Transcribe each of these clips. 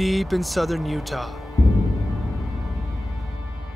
Deep in southern Utah,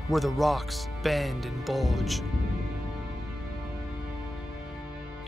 where the rocks bend and bulge,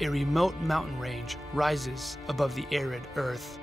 a remote mountain range rises above the arid earth.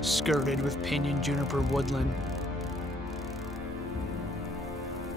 Skirted with pinyon juniper woodland,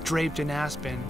draped in aspen,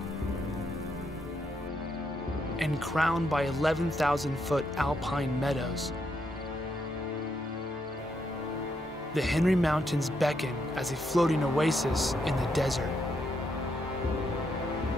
and crowned by 11,000 foot alpine meadows. The Henry Mountains beckon as a floating oasis in the desert,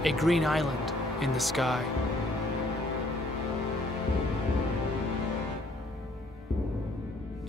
a green island in the sky.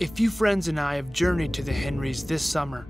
A few friends and I have journeyed to the Henrys this summer,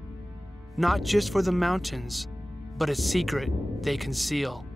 not just for the mountains, but a secret they conceal.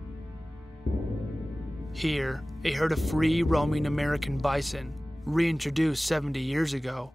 Here, a herd of free roaming American bison, reintroduced 70 years ago,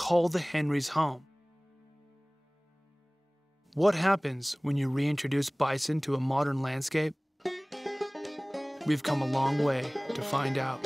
call the Henrys home. What happens when you reintroduce bison to a modern landscape? We've come a long way to find out.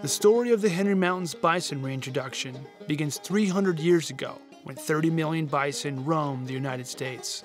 The story of the Henry Mountains bison reintroduction begins 300 years ago when 30 million bison roamed the United States.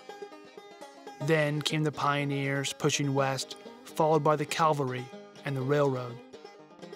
Then came the pioneers pushing west, followed by the cavalry and the railroad.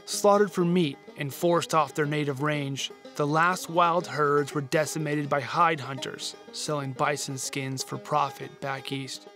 Slaughtered for meat and forced off their native range, the last wild herds were decimated by hide hunters selling bison skins for profit back east.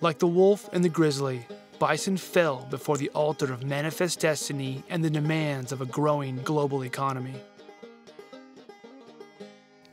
Like the wolf and the grizzly, bison fell before the altar of manifest destiny and the demands of a growing global economy.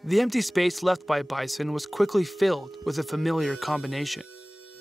The empty space left by bison was quickly filled with a familiar combination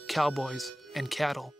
cowboys and cattle.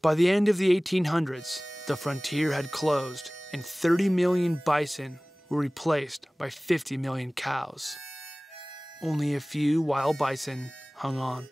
By the end of the 1800s, the frontier had closed and 30 million bison were replaced by 50 million cows. Only a few wild bison hung on.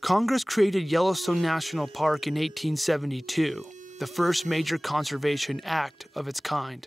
Congress created Yellowstone National Park in 1872, the first major conservation act of its kind.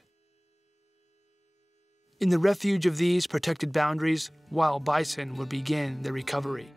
In the refuge of these protected boundaries, wild bison would begin their recovery.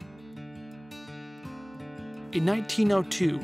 In 1902,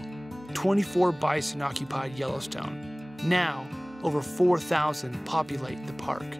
24 bison occupied Yellowstone. Now, over 4,000 populate the park.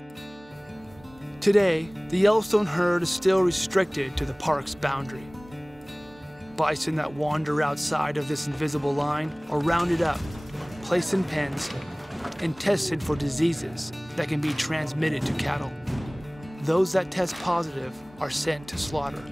Today, the Yellowstone herd is still restricted to the park's boundary bison that wander outside of this invisible line are rounded up, placed in pens, and tested for diseases that can be transmitted to cattle. Those that test positive are sent to slaughter.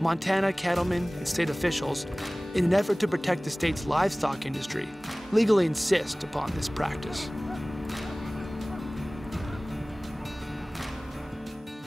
Montana cattlemen and state officials, in an effort to protect the state's livestock industry, legally insist upon this practice.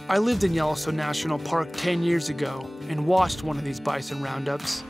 I lived in Yellowstone National Park 10 years ago and watched one of these bison roundups.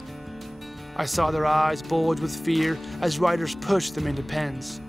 I saw their eyes bulge with fear as riders pushed them into pens.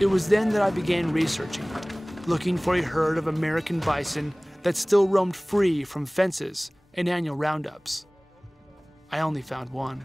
It was then that I began researching, looking for a herd of American bison that still roamed free from fences and annual roundups. I only found one.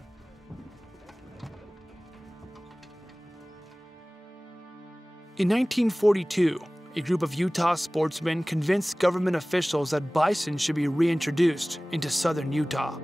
In 1942, a group of Utah sportsmen convinced government officials that bison should be reintroduced into southern Utah.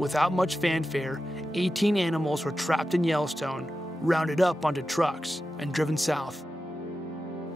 Without much fanfare, 18 animals were trapped in Yellowstone, rounded up onto trucks, and driven south.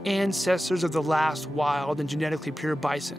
Ancestors of the last wild and genetically pure bison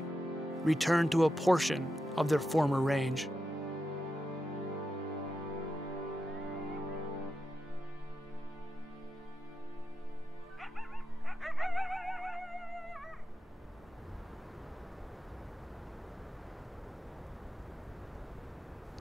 returned to a portion of their former range.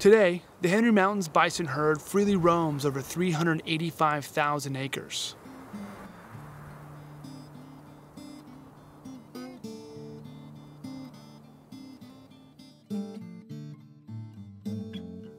Today, the Henry Mountains bison herd freely roams over 385,000 acres.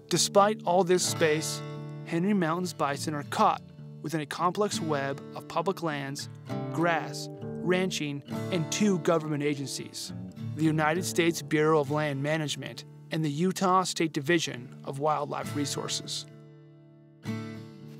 Despite all this space, Henry Mountains bison are caught within a complex web of public lands, grass, ranching, and two government agencies the United States Bureau of Land Management and the Utah State Division of Wildlife Resources.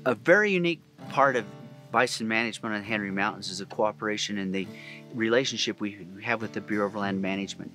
A very unique part of bison management on the Henry Mountains is the cooperation and the relationship we have with the Bureau of Land Management.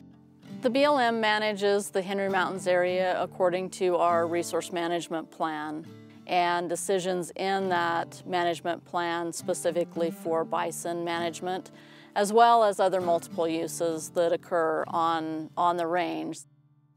The BLM manages the Henry Mountains area according to our resource management plan and decisions in that management plan specifically for bison management as well as other multiple uses that occur on, on the range.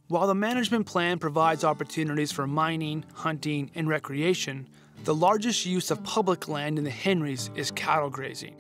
While the management plan provides opportunities for mining, hunting, and recreation, the largest use of public land in the Henrys is cattle grazing.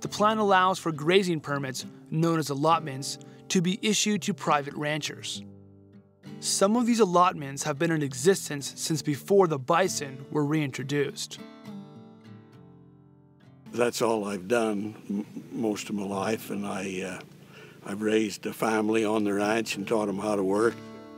The plan allows for grazing permits, known as allotments, to be issued to private ranchers. Some of these allotments have been in existence since before the bison were reintroduced. That's all I've done most of my life, and I, uh, I've raised a family on the ranch and taught them how to work.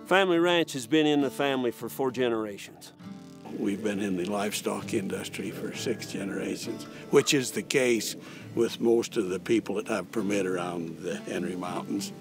Family Ranch has been in the family for four generations. We've been in the livestock industry for six generations, which is the case with most of the people that have permit around the Henry Mountains.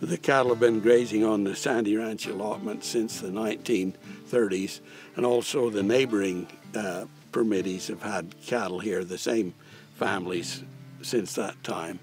The cattle have been grazing on the Sandy Ranch allotment since the 1930s, and also the neighboring uh, permittees have had cattle here, the same families since that time.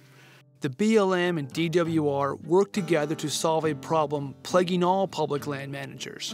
The BLM and DWR work together to solve a problem plaguing all public land managers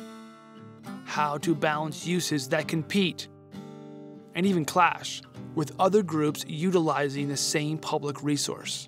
how to balance uses that compete and even clash with other groups utilizing the same public resource.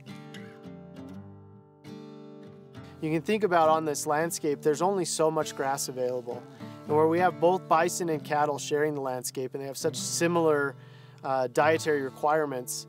You can think about on this landscape, there's only so much grass available. And where we have both bison and cattle sharing the landscape and they have such similar uh, dietary requirements,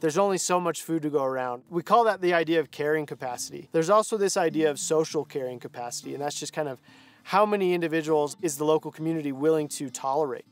there's only so much food to go around. We call that the idea of carrying capacity. There's also this idea of social carrying capacity, and that's just kind of how many individuals is the local community willing to tolerate?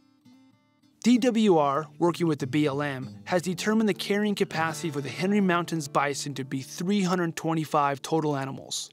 DWR, working with the BLM, has determined the carrying capacity for the Henry Mountains bison to be 325 total animals.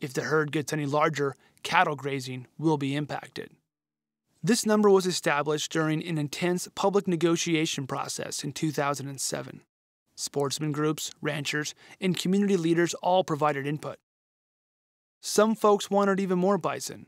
If the herd gets any larger, cattle grazing will be impacted. This number was established during an intense public negotiation process in 2007. Sportsman groups, ranchers, and community leaders all provided input. Some folks wanted even more bison.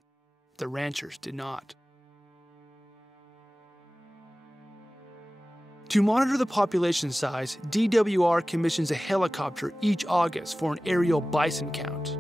The ranchers did not. To monitor the population size, DWR commissions a helicopter each August for an aerial bison count.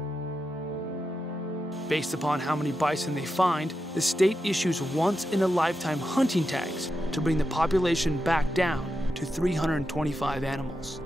Based upon how many bison they find, the state issues once in a lifetime hunting tags to bring the population back down to 325 animals.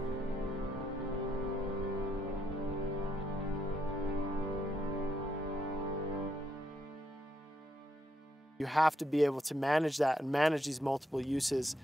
You have to be able to manage that and manage these multiple uses,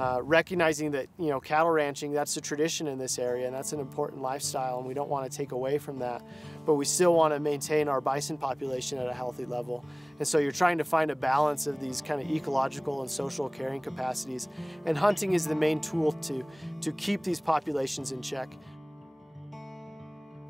uh, recognizing that you know cattle ranching that's a tradition in this area and that's an important lifestyle and we don't want to take away from that, but we still want to maintain our bison population at a healthy level. And so you're trying to find a balance of these kind of ecological and social carrying capacities, and hunting is the main tool to to keep these populations in check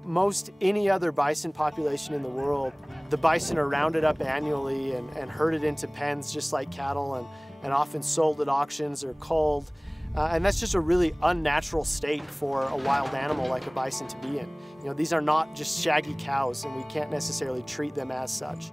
most any other bison population in the world, the bison are rounded up annually and, and herded into pens just like cattle and, and often sold at auctions or culled. Uh, and that's just a really unnatural state for a wild animal like a bison to be in. You know, these are not just shaggy cows and we can't necessarily treat them as such.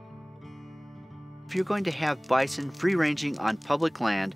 If you're going to have bison free ranging on public land,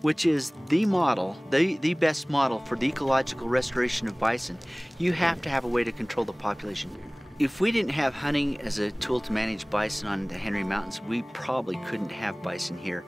which is the model, the, the best model for the ecological restoration of bison, you have to have a way to control the population. If we didn't have hunting as a tool to manage bison on the Henry Mountains, we probably couldn't have bison here.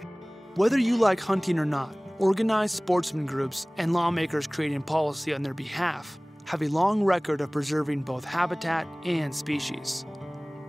Whether you like hunting or not, organized sportsman groups and lawmakers creating policy on their behalf have a long record of preserving both habitat and species.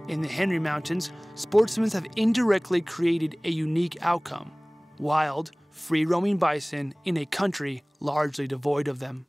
In the Henry Mountains, sportsmen have indirectly created a unique outcome wild, free roaming bison in a country largely devoid of them.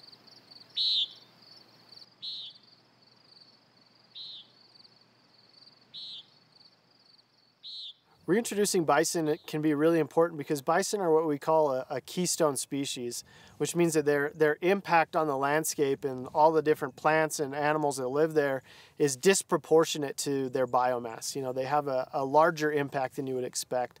Reintroducing bison can be really important because bison are what we call a, a, keystone species, which means that their, their impact on the landscape and all the different plants and animals that live there is disproportionate to their biomass. You know, they have a, a larger impact than you would expect.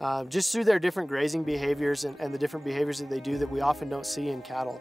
Uh, just through their different grazing behaviors and, and the different behaviors that they do that we often don't see in cattle.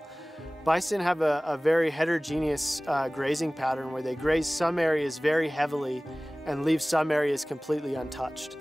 Bison have a, a very heterogeneous uh, grazing pattern where they graze some areas very heavily and leave some areas completely untouched.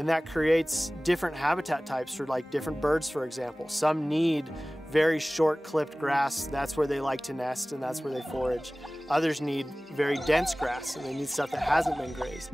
And that creates different habitat types for like different birds, for example. Some need very short clipped grass, that's where they like to nest and that's where they forage. Others need very dense grass and they need stuff that hasn't been grazed.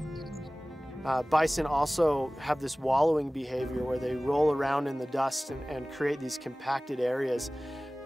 Uh, bison also have this wallowing behavior where they roll around in the dust and, and create these compacted areas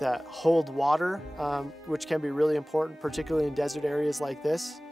that hold water, um, which can be really important, particularly in desert areas like this,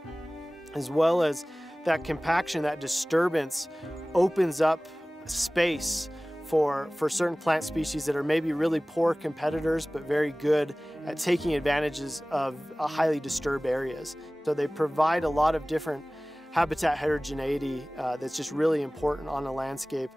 as well as that compaction, that disturbance opens up space for, for certain plant species that are maybe really poor competitors but very good at taking advantages of uh, highly disturbed areas. So they provide a lot of different habitat heterogeneity uh, that's just really important on a landscape.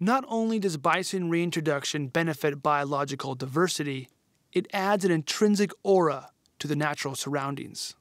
Not only does bison reintroduction benefit biological diversity, it adds an intrinsic aura to the natural surroundings.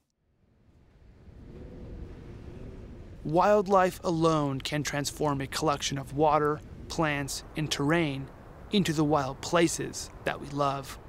Wildlife alone can transform a collection of water, plants, and terrain into the wild places that we love.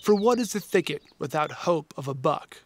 For what is the thicket without hope of a buck?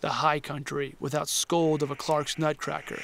The high country without scold of a Clark's nutcracker?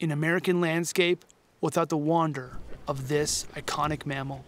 An American landscape without the wonder of this iconic mammal?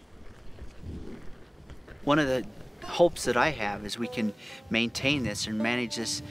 One of the hopes that I have is we can maintain this and manage this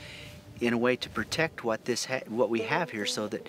in a way to protect what this what we have here so that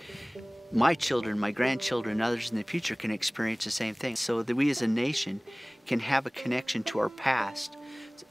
my children, my grandchildren, others in the future can experience the same thing. So that we as a nation can have a connection to our past.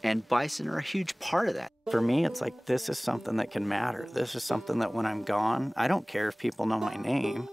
And bison are a huge part of that. For me, it's like this is something that can matter. This is something that when I'm gone, I don't care if people know my name.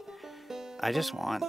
I just want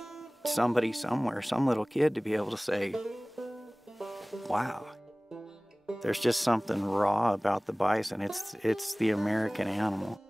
somebody somewhere, some little kid to be able to say, wow, there's just something raw about the bison. It's, it's the American animal.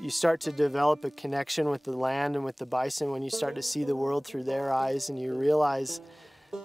You start to develop a connection with the land and with the bison when you start to see the world through their eyes and you realize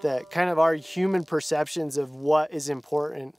that kind of our human perceptions of what is important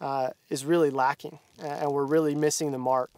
uh, is really lacking and we're really missing the mark.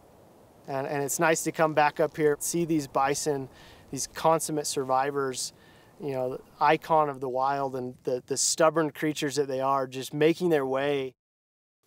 And, and it's nice to come back up here, see these bison, these consummate survivors, you know, icon of the wild and the, the stubborn creatures that they are, just making their way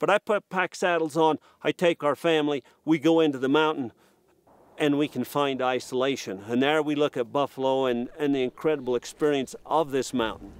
but I put pack saddles on, I take our family, we go into the mountain, and we can find isolation. And there we look at buffalo and, and the incredible experience of this mountain.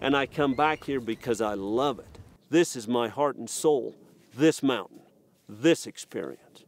And I come back here because I love it. This is my heart and soul, this mountain, this experience.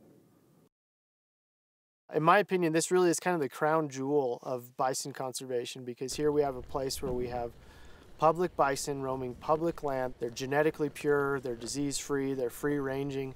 In my opinion, this really is kind of the crown jewel of bison conservation because here we have a place where we have public bison roaming public land. They're genetically pure, they're disease free, they're free ranging.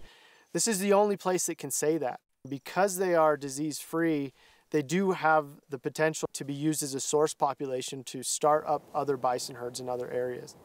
This is the only place that can say that. Because they are disease free, they do have the potential to be used as a source population to start up other bison herds in other areas.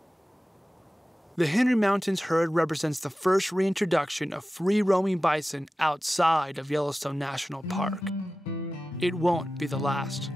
The Henry Mountains herd represents the first reintroduction of free roaming bison outside of Yellowstone National Park. It won't be the last.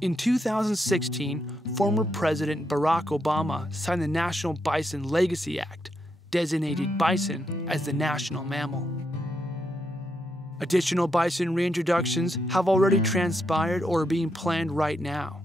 In 2016, former President Barack Obama signed the National Bison Legacy Act, designated bison as the national mammal. Additional bison reintroductions have already transpired or are being planned right now.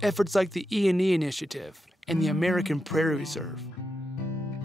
Efforts like the Iinnii Initiative and the American Prairie Reserve.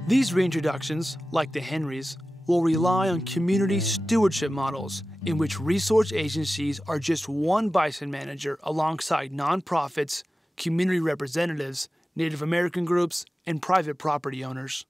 These reintroductions, like the Henrys, will rely on community stewardship models in which resource agencies are just one bison manager alongside nonprofits, community representatives, Native American groups, and private property owners.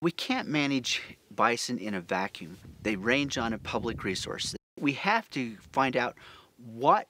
We can't manage bison in a vacuum. They range on a public resource. We have to find out what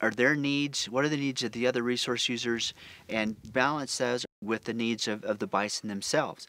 are their needs, what are the needs of the other resource users, and balance those with the needs of, of the bison themselves.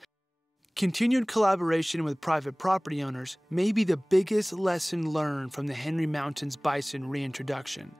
Continued collaboration with private property owners may be the biggest lesson learned from the Henry Mountains bison reintroduction.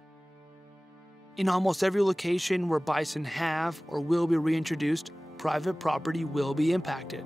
In almost every location where bison have or will be reintroduced, private property will be impacted.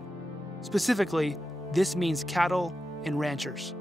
Specifically, this means cattle and ranchers.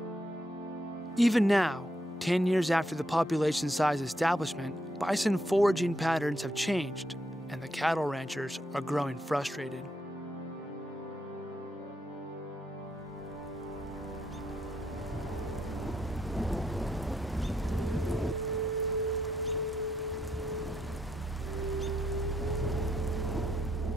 Even now, 10 years after the population size establishment, bison foraging patterns have changed, and the cattle ranchers are growing frustrated.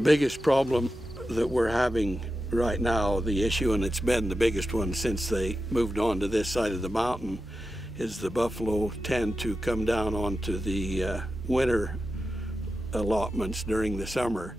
The biggest problem that we're having right now, the issue, and it's been the biggest one since they moved on to this side of the mountain, is the buffalo tend to come down onto the uh, winter allotments during the summer.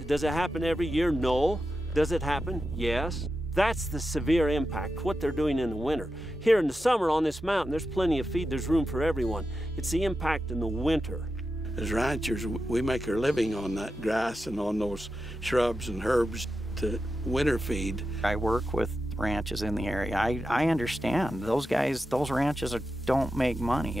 Does it happen every year? No. Does it happen? Yes. That's the severe impact, what they're doing in the winter. Here in the summer on this mountain, there's plenty of feed, there's room for everyone. It's the impact in the winter. As ranchers, we make our living on that grass and on those shrubs and herbs to winter feed. I work with ranches in the area. I, I understand those guys, those ranches are, don't make money.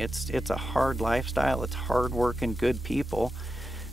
It's it's a hard lifestyle. It's hard working, good people.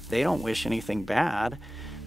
They don't wish anything bad,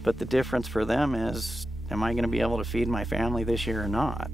but the difference for them is am I going to be able to feed my family this year or not?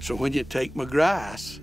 So when you take my grass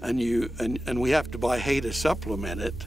and you and, and we have to buy hay to supplement it,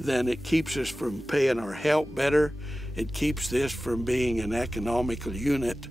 then it keeps us from paying our help better. It keeps this from being an economical unit.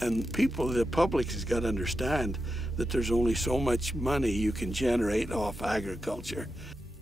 And people, the public has got to understand that there's only so much money you can generate off agriculture.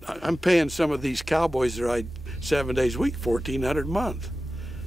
I'm paying some of these cowboys that ride seven days a week, 1400 a month.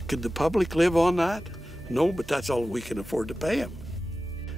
Could the public live on that? No, but that's all we can afford to pay them.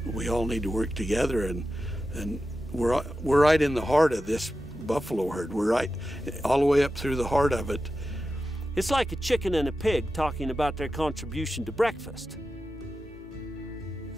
We all need to work together, and and we're we're right in the heart of this buffalo herd. We're right all the way up through the heart of it. It's like a chicken and a pig talking about their contribution to breakfast.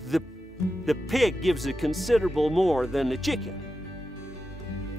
The the pig gives a considerable more than the chicken.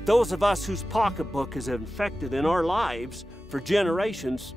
Those of us whose pocketbook is infected in our lives for generations,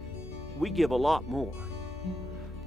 we give a lot more.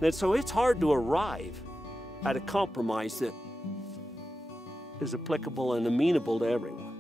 And so it's hard to arrive at a compromise that is applicable and amenable to everyone.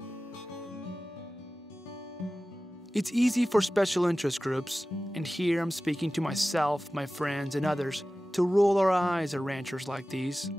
It's easy for special interest groups, and here I'm speaking to myself, my friends, and others, to roll our eyes at ranchers like these.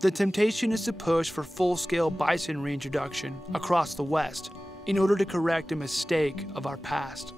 The temptation is to push for full scale bison reintroduction across the West in order to correct a mistake of our past.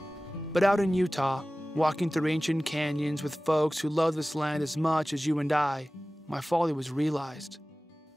But out in Utah, Walking through ancient canyons with folks who love this land as much as you and I, my folly was realized.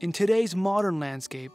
In today's modern landscape,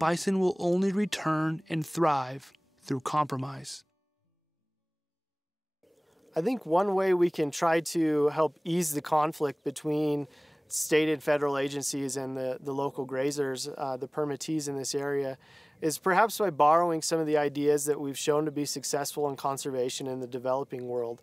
bison will only return and thrive through compromise. I think one way we can try to help ease the conflict between state and federal agencies and the, the local grazers, uh, the permittees in this area, is perhaps by borrowing some of the ideas that we've shown to be successful in conservation in the developing world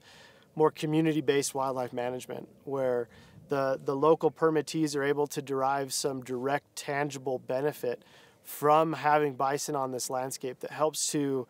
more community-based wildlife management where the, the local permittees are able to derive some direct tangible benefit from having bison on this landscape that helps to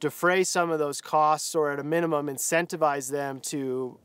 defray some of those costs or at a minimum incentivize them to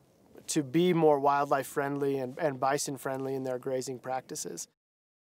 to be more wildlife friendly and, and bison friendly in their grazing practices.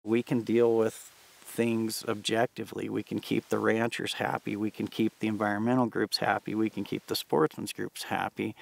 We can deal with things objectively. We can keep the ranchers happy. We can keep the environmental groups happy. We can keep the sportsmen's groups happy.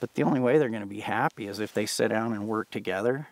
But the only way they're going to be happy is if they sit down and work together.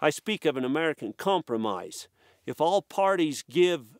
I speak of an American compromise. If all parties give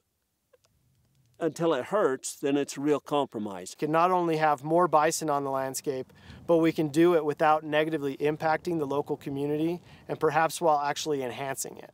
until it hurts, then it's a real compromise. We can not only have more bison on the landscape, but we can do it without negatively impacting the local community and perhaps while actually enhancing it.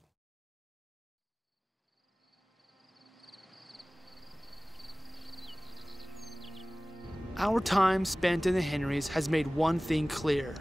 Our time spent in the Henrys has made one thing clear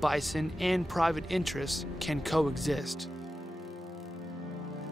bison and private interests can coexist.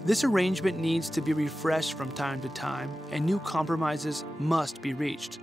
This arrangement needs to be refreshed from time to time, and new compromises must be reached.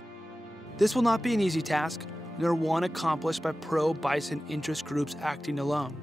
This will not be an easy task, nor one accomplished by pro bison interest groups acting alone.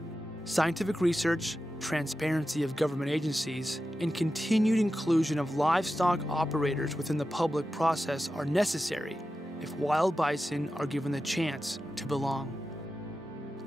Scientific research, transparency of government agencies, and continued inclusion of livestock operators within the public process are necessary if wild bison are given the chance to belong.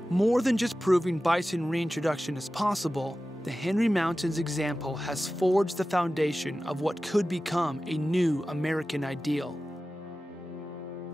More than just proving bison reintroduction is possible, the Henry Mountains example has forged the foundation of what could become a new American ideal.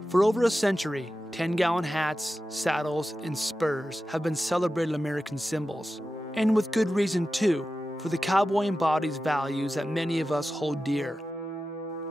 For over a century, 10 gallon hats, saddles, and spurs have been celebrated American symbols. And with good reason, too, for the cowboy embodies values that many of us hold dear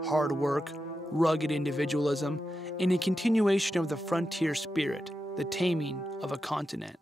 hard work, rugged individualism, and a continuation of the frontier spirit, the taming of a continent.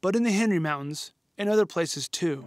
But in the Henry Mountains, and other places too,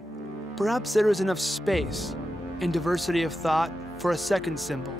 perhaps there is enough space and diversity of thought for a second symbol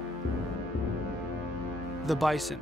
the bison.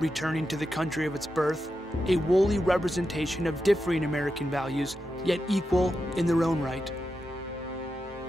returning to the country of its birth, a woolly representation of differing American values, yet equal in their own right.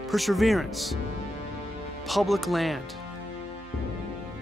Perseverance, public land,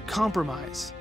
compromise,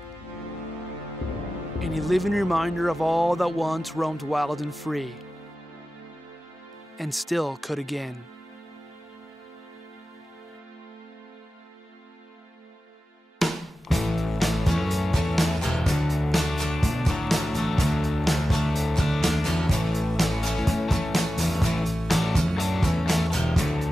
and a living reminder of all that once roamed wild and free, and still could again.